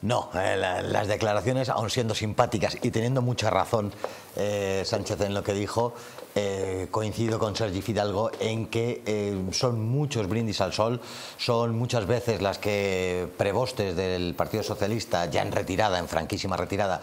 No, eh, las declaraciones, aun siendo simpáticas y teniendo mucha razón eh, Sánchez en lo que dijo, eh, coincido con Sergi Fidalgo en que son muchos brindis al sol, son muchas veces las que prebostes del Partido Socialista, ya en retirada, en franquísima retirada,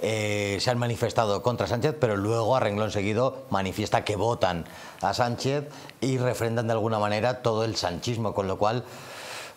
se han manifestado contra Sánchez, pero luego a renglón seguido manifiesta que votan a Sánchez y refrendan de alguna manera todo el sanchismo, con lo cual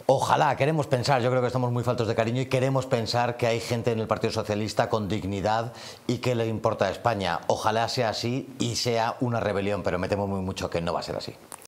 Ojalá, queremos pensar, yo creo que estamos muy faltos de cariño y queremos pensar que hay gente en el Partido Socialista con dignidad y que le importa a España. Ojalá sea así y sea una rebelión, pero me temo muy mucho que no va a ser así.